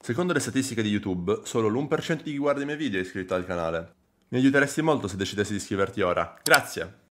Secondo le statistiche di YouTube, solo l'1% di chi guarda i miei video è iscritto al canale. Mi aiuteresti molto se decidessi di iscriverti ora. Grazie!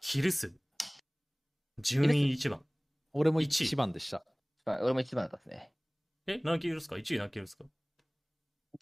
昼数順位1番。俺も一位一番でした。まあ俺も一番だったですね。え、何キルですか ?1 位何キルですか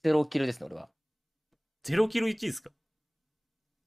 ゼロキルですね、俺は。 ?0 キル1位ですか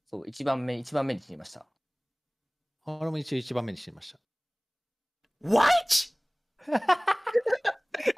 そう、一番目、一番目に死にました。俺も一応一番目にしてました。 ?What?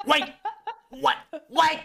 Wait! What? What?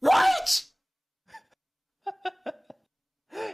What?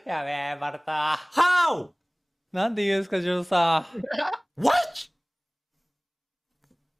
やべえ、バレた。 How? なんで言うんすか、ジョーさん。 What?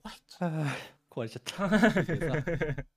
はあ壊れちゃった。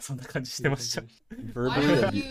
そんな感じしてました。 Why don't you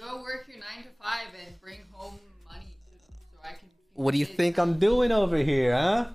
go work your nine to five and bring home what do you think I'm doing over here, huh?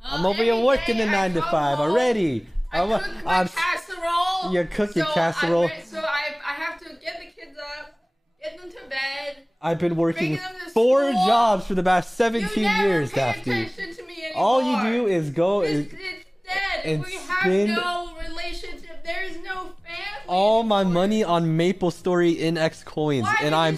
Huh? I'm over here working the nine to five home, already. I I'm, cook my I'm, casserole. You cook your so casserole. I, so I, I have to get the kids up, get them to bed. I've been working Bringing them to four school. jobs for the past 17 never years, pay Dafty. attention to me anymore. All you do is go. It's, it's dead. and we have spend no relationship. There is no family. all my money on Maple Story NX coins, Why and I'm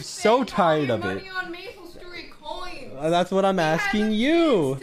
so tired of it. money on Maple Story coins? Uh, uh, that's what I'm asking you.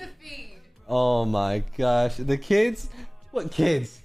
Oh my gosh, the kids? What kids?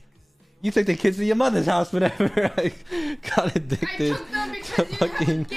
You took the kids to your mother's house whenever I got addicted. I to fucking...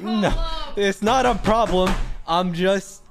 No, it's not a problem. I'm just.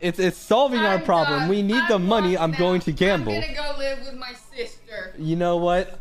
It's it's solving I'm our problem. We need I the money. I'm going to gamble. I'm gonna go live with my sister. You know what?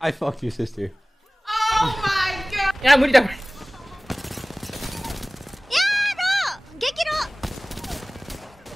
I fucked your sister. Oh my god. Yeah, what are you doing?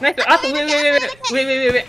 ナイスあと上上上上上上上上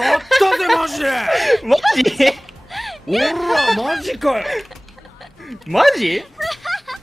やったぜマジで。マジ？おらマジかよ。マジ？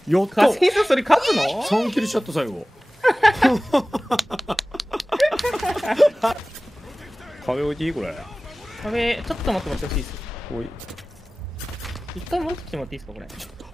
やった。カセイさんそれ勝つの？3キルしちゃった最後。壁置いていいこれ。壁、ちょっと待って待ってほしいです。おい。一回戻ってきてもらっていいですか、これ？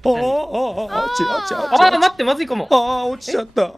あああああっちあっちあっちあー、待って、まずいかも。ああ落ちちゃった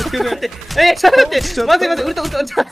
助けてえー、ちょっと待って、ちょっとまずいまずい、うるたうるたうるた。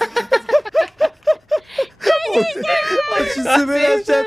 足滑らしちゃっ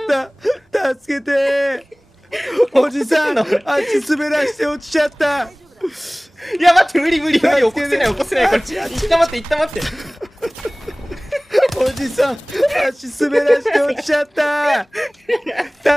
た助けておじさん足滑らして落ちちゃったいや、待って、無理無理無理、起こせない、起こせない、これ。一旦待って、一旦待って。おじさん足滑らして落ちちゃった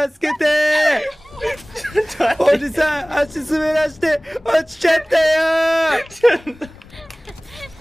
助けて おじさん足滑らして落ちちゃったよ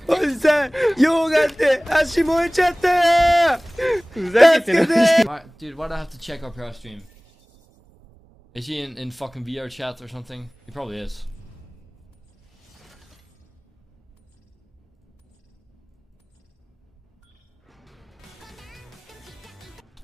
おじさん溶岩って足燃えちゃったよふざけてる助けて Why, dude, why'd I have to check our pro stream? Is he in, in fucking VR chat or something? He probably is.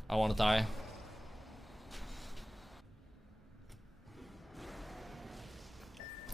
I wanna die.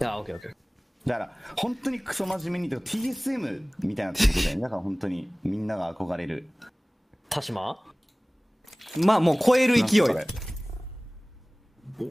あ、オッケーオッケー。だから本当にクソ真面目にとか TSM みたいなってことだよね。だから本当にみんなが憧れる。田島？まあもう超える勢い。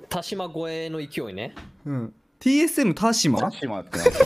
田島超えの勢いね。うん。TSM 田島？田島ってなんか。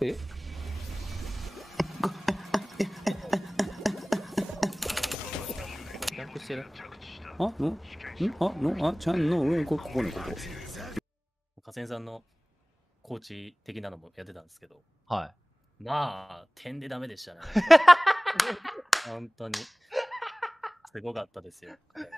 え？してる。あのんあのあちゃんの上こここにここ河川さんのコーチ的なのもやってたんですけど、はまあ、点でダメでしたね。本当に。すごかったですよ。彼は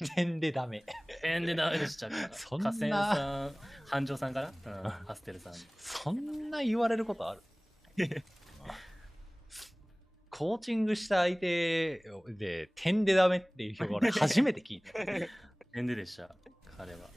い。点でダメ。点でダメでしたから。そんな河川さん、繁盛さんかなうん、パステルさん。そんな言われることある？コーチングした相手で点でダメっていう表現俺 初めて聞いた。い 点ででした、彼は。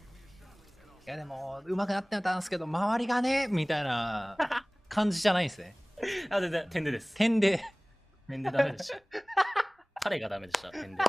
やでも上手くなってたんですけど周りがねみたいな感じじゃないんですね。あ、全然、点でです。点で。点でダメでした。彼がダメでした、点で。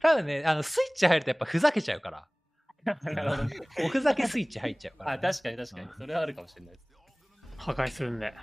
多分ねあのスイッチ入るとやっぱふざけちゃうから。うんなるほどねおふざけスイッチ入っちゃうから、あ、確かに確かに。それはあるかもしれないです。破壊するんで。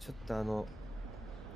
ちょっとあの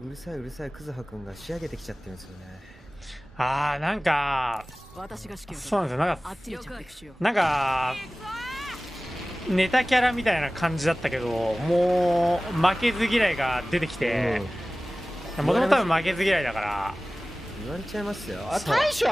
うるさいうるさいクズハ君が仕上げてきちゃってるんですよね。あーなんか私がそうなんですよ。なんかあっちに着陸しよう。なんかネタキャラみたいな感じだったけどもう負けず嫌いが出てきてもともと多分負けず嫌いだから。言われちゃいますよ。あ大将？っ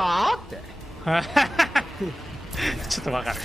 て。ちょっとわかる。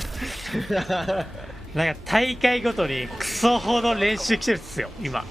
なんか大会ごとにクソほど練習来てるっすよ今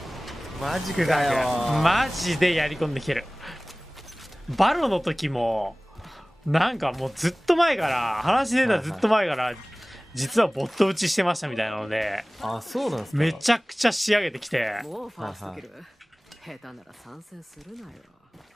マジかよ。マジでやり込んできてる。バロの時もなんかもうずっと前から話出たずっと前から実はボット打ちしてましたみたいなのであそうなんですか。めちゃくちゃ仕上げてきて。もうファーストキル。下手なら参戦するなよ。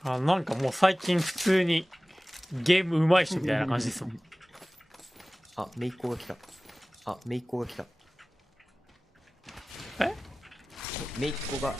あなんかもう最近普通にゲーム上手い人みたいな感じですもん。あめいっ子が来た。あめいっ子が来た。え？めいっ子が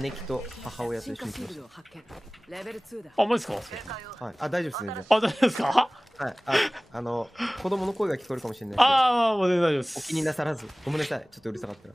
姉貴と母親と進一緒に来まし化シールドを発見レベル2だあマジですたはい。あ大丈夫です全然。あ大丈夫ですか？はい。ああの子供の声が聞こえるかもしれないああもう全然大丈夫です。お気になさらずごめんなさい。ちょっとうるさかったら。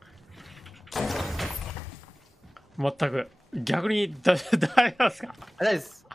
全く。逆にだ誰なんですか？あ大丈夫です。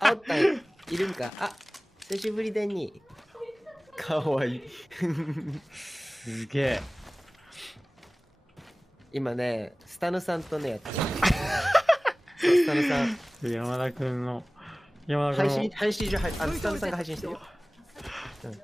あおったんいるんか。あ久しぶりだに。かわいい。すげえ今ねスタヌさんとね やってるスタヌさん山田君の山田君の。配信配信中はいあのスタヌさんが配信してる。よ、うん、言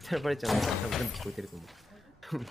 ったらバレちゃうの多分全部聞こえてると思う。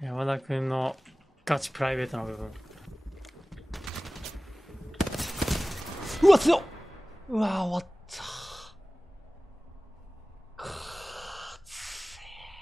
山田君のガチプライベートな部分。うわ強っ。うわ終わったくーつえ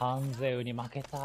ハンゼウに負けた。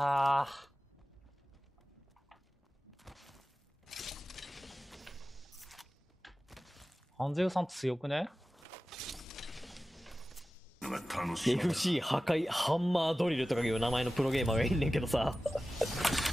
ハンゼウさん強くね？FC 破壊ハンマードリルとかいう名前のプロゲーマーがいんねんけどさ。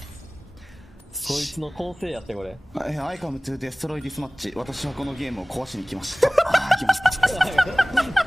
そいつの構成やってこれ。え I come to destroy this match。私はこのゲームを壊しに来ました。あー来まし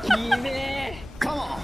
た。きめ come on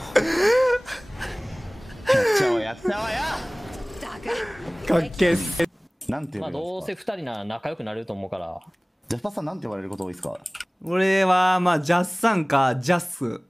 やっちゃおうやっちゃおうやかっけえっすなんてまあ呼ぶんですかどうせ二人なら仲良くなれると思うから。ジャスパさんなんて呼ばれること多いですか？俺はまあジャッサンかジャス。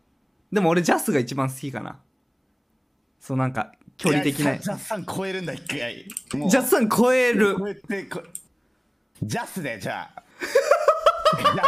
でも俺ジャスが一番好きかな。そうなんか距離的な。ジャスさん超えるんだ一回ジャスさん超える。超えてこジャスでじゃあ。ジャ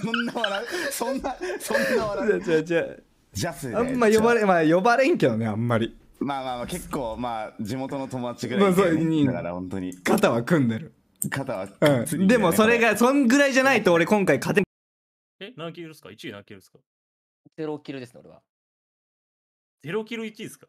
ス。そんな笑う？そんなそんな笑う？じゃあじゃあジャスであんま呼ばれまあ呼ばれんけどねあんまりまあまあまあ結構まあ地元の友達ぐらまあいだよね、そういいだから本当に肩は組んでる肩はうんでもそれがそんぐらいじゃないと 俺今回勝てんえ、何キルですか ?1 位何キルですか？ゼロキルですね、俺は。?0 キル1位ですか？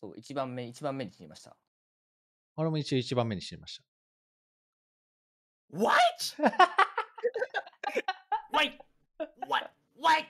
そう、一番目、一番目に死にました。俺も一応一番目に死にました。What? Wait! What? What?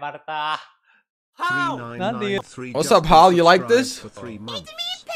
Marta. How? What's up, Hal? You like this?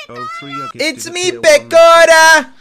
It's me, Pecora!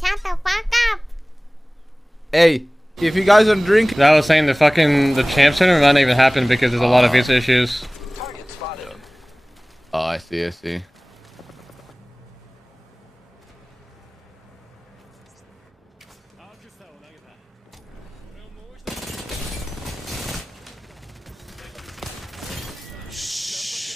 Shut the fuck up! Hey, if you guys don't drink... I was saying the fucking... the champ center might not even happen because there's a lot of ah. visa issues. Oh, I see, I see.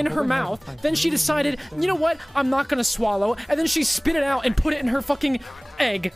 In her mouth. Then she decided, you know what? I'm not gonna swallow. And then she spit it out and put it in her fucking egg.